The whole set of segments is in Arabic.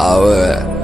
آوي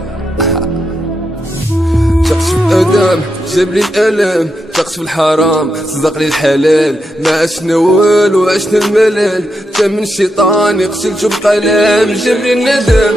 تقش في آدم جاب لي الألم. تقش في الحرام صدق لي الحلال. ما عشنا والو عشنا الملل. من الشيطان يقتل بقلم. جاب لي الندم.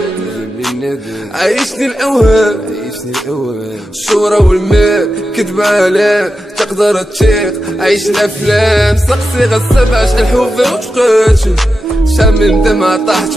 عايشني الأوهام. عايشني الأوهام. الشهرة والمال كذب علام. تقدر تشيق. عيش الأفلام. سقسي غسبع شحال حوفه وتقاتل شام من دمع طاحت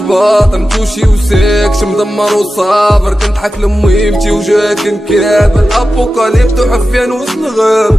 توشي وساكش مدمر وصابر. كنضحك لميمتي وجاك نكابل ابوكاليبتو حفيان وسط الغاب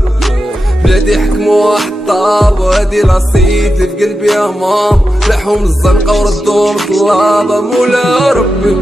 بلادي حكموا واحد طاب وهادي لاصيت اللي في قلبي يا مام. لحهم الزنقة وردوهم طلابة. مولا ربي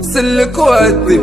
سلك وهدي.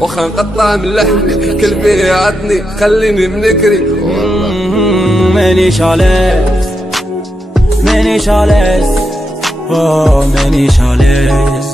وخا نقطع من لحمي كلبي يعطني خليني منكري مانيش علاش مانيش علاش اوه مانيش علاش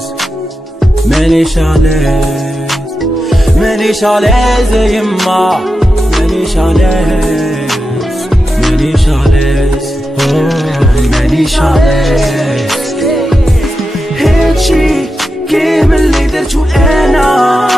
مانيش علاش مانيش علاش يما مانيش علاش مانيش علاش اوه مانيش علاش هادشي كامل اللي درتو أنا.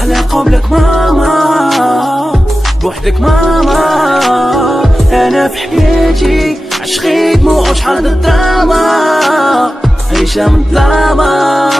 على قبلك ماما. بوحدك ماما. أنا في حياتي عشقي دموع شحال الدراما عيشة من دراما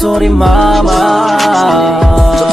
سوري ماما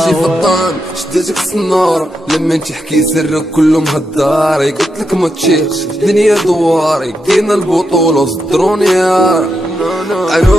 في الطعم شديتك السنارة لما انت حكي سرك كله مهداري قلت لك ما تشيخش الدنيا دواري كاينة البطولة صدروني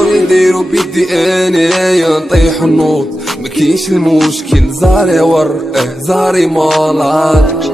لي نديرو بيدي انايا نطيح النوض ما كاينش المشكل زاري ور آه زاري مالات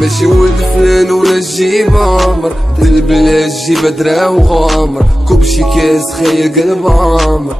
ماشي ولد فلان ولا جيب عمر. دل بلا جيب درا وغامر. كوب شي كاس خير قلب عامر.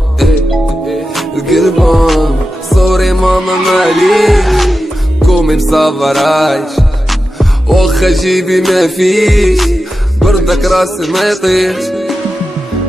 القلب عامر. سوري ماما ماليش قومي مصابر عايش واخا جيبي ما فيش. بردك راسي ما يطيش.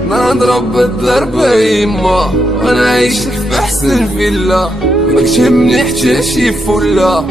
نضرب بالضربة يما وأنا عايش في أحسن فيلا. ماكش همني حتى شي فلا.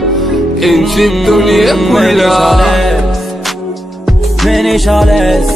انت الدنيا كلها. مانيش علاش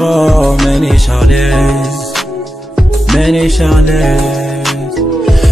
أوه مانيش علاش مانيش علاش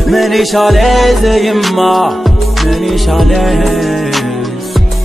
مانيش علاش يما. مانيش علاش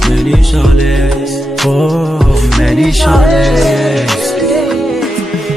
مانيش علاش أوه مانيش علاش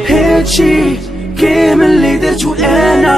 هادشي كامل اللي درتو أنا.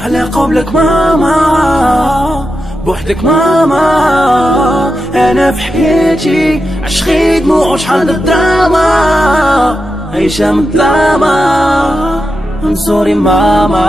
على قبلك ماما. بوحدك ماما أنا في حياتي عشقي دموع شحال الدراما عيشة دراما I'm sorry ماما.